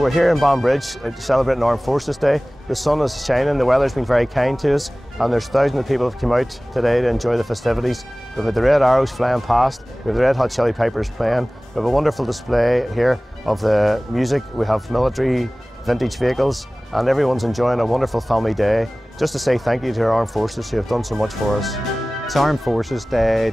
We're here in Banbridge uh, celebrating Armed Forces Day. The sun is shining, the weather's been very kind to us, and there's thousands of people who have come out today to enjoy the festivities. We've had the Red Arrows flying past, we have the Red Hot Chili Pipers playing, we have a wonderful display here of the music, we have military vintage vehicles, and everyone's enjoying a wonderful family day. Just to say thank you to our armed forces who have done so much for us. It's Armed Forces Day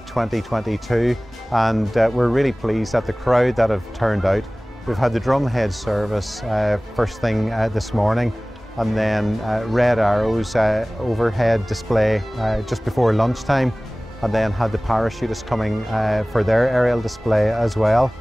2022 and uh, we're really pleased at the crowd that have turned out. We've had the drumhead service uh, first thing uh, this morning and then uh, Red Arrows uh, overhead display uh, just before lunchtime and then had the parachutists coming for their aerial display as well.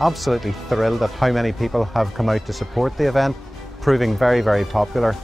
Absolutely thrilled at how many people have come out to support the event, proving very, very popular.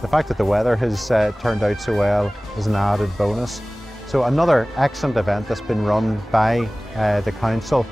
The fact that the weather has turned out so well is an added bonus. So another excellent event that's been run by uh, the Council.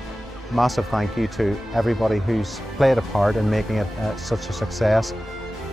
Massive thank you to everybody who's played a part in making it uh, such a success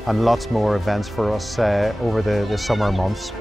and lots more events for us uh, over the, the summer months.